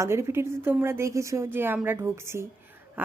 আগের ভিডিওতে তোমরা দেখেছ যে আমরা ঢুকছি,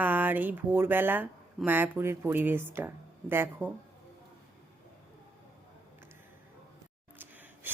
আর এই ভোরবেলা মায়াপুরের পরিবেশটা। দেখো।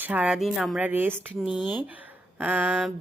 সারাদিন আমরা রেস্ট নিয়ে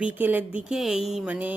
বিকেলের দিকে এই মানে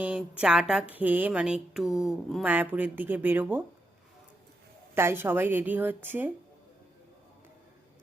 চাটা খেয়ে মানে একটু মায়াপুরের দিকে বেরোবো। তাই সবাই রেডি হচ্ছে।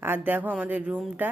আর দেখো আমাদের রুমটা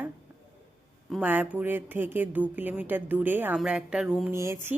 মায়াপুরের থেকে দু কিলোমিটার দূরে আমরা একটা রুম নিয়েছি।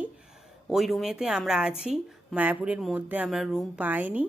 ওই রুমেতে আমরা আছি। মায়াপুরের মধ্যে আমরা রুম পাইনি।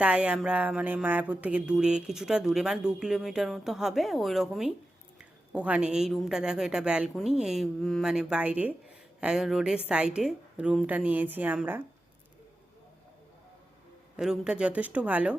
তাই আমরা মানে মায়াপুর থেকে দূরে, কিছুটা দূরে মানে দু কিলোমিটার মতো হবে ওই রকমই ওখানে এই রুমটা দেখো, এটা ব্যালকনি এই মানে বাইরে রোডের সাইডে রুমটা নিয়েছি আমরা। রুমটা যথেষ্ট ভালো।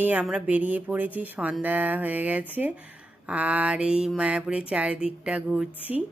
এই আমরা বেরিয়ে পড়েছি, সন্ধ্যা হয়ে গেছে। আর এই মায়াপুরের চারিদিকটা ঘুরছি।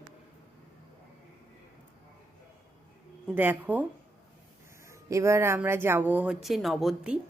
দেখো, এবার আমরা যাব হচ্ছে নবদ্বীপ।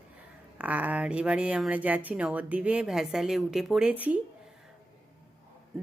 আর এবারে আমরা যাচ্ছি নবদ্বীপে, ভ্যাসালে উঠে পড়েছি।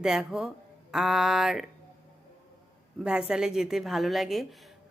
দেখো, আর ভ্যাসালে যেতে ভালো লাগে।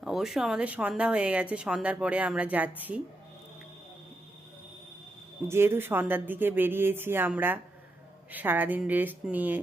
অবশ্য আমাদের সন্ধ্যা হয়ে গেছে, সন্ধ্যার পরে আমরা যাচ্ছি। যেহেতু সন্ধ্যার দিকে বেরিয়েছি আমরা সারাদিন রেস্ট নিয়ে।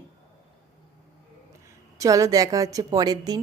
চলো দেখা হচ্ছে পরের দিন।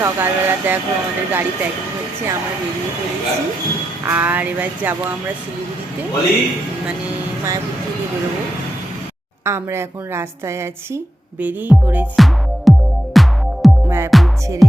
সকালবেলা দেখো আমাদের গাড়ি প্যাকিং হচ্ছে আমরা বেরিয়ে পড়েছি। আর এবার যাব আমরা শিলিগুড়িতে মানে মায়াপুর থেকে বেরোবো। আমরা এখন রাস্তায় আছি বেরিয়েই পড়েছি মায়াপুর ছেড়ে।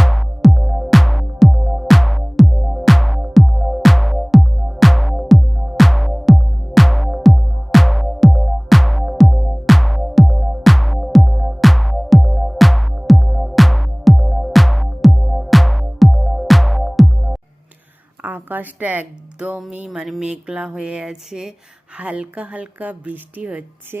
আকাশটা একদমই মানে মেঘলা হয়ে আছে। হালকা হালকা বৃষ্টি হচ্ছে।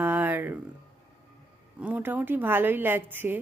আর মোটামুটি ভালোই লাগছে।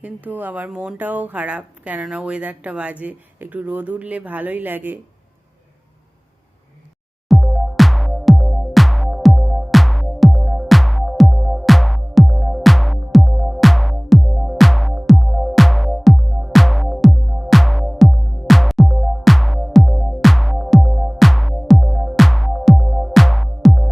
কিন্তু আবার মনটাও খারাপ, কেননা ওয়েদারটা বাজে। একটু রোদ উঠলে ভালোই লাগে।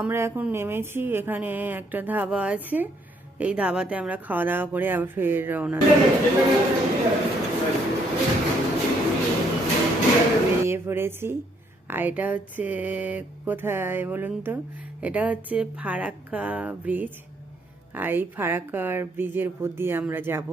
আমরা এখন নেমেছি, এখানে একটা ধাবা আছে। এই ধাবাতে আমরা খাওয়া দাওয়া করে আবার ফের রওনা বেরিয়ে পড়েছি। আর এটা হচ্ছে, কোথায় বলুন তো? এটা হচ্ছে ফারাক্কা ব্রিজ। আর এই ফারাক্কার ব্রিজের উপর দিয়ে আমরা যাব।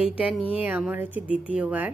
এইটা নিয়ে আমার হচ্ছে দ্বিতীয়বার।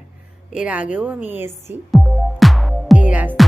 এর আগেও আমি এসছি। এই রাস্তাতে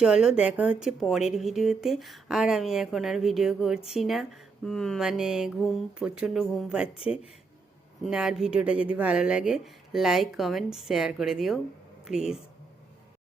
চলো দেখা হচ্ছে পরের ভিডিওতে। আর আমি এখন আর ভিডিও করছি না। মানে ঘুম, প্রচণ্ড ঘুম পাচ্ছে। না আর ভিডিওটা যদি ভালো লাগে লাইক কমেন্ট শেয়ার করে দিও প্লিজ